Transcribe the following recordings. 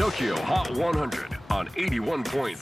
TOKYO HOT 100 on 81.3 J-WAVE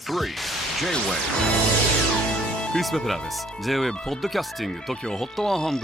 クリス・ベプラーです。J-WAVE ポッドキャスティング TOKYO HOT 100、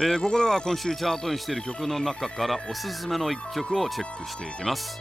えーここでは今週チャートにしている曲の中からおすすめの一曲をチェックしていきます。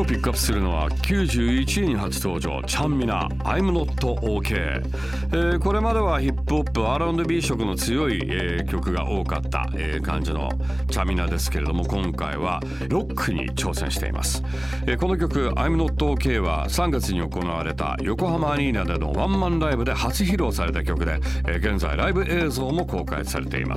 今日ピックアップするのは91位に初登場チャンミナ I'm Not OK、えーこれまではヒップホップ R&B 色の強い、えー曲が多かった、えー感じのチャンミナですけれども今回はロックに挑戦しています、えーこの曲 I'm Not OK は3月に行われた横浜アリーナでのワンマンライブで初披露された曲で、えー現在ライブ映像も公開されていま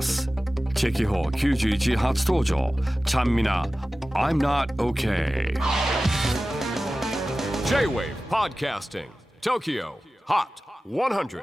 す。チェキホー91位初登場チャンミナ I'm Not OK J-WAVE PODCASTING TOKYO HOT 100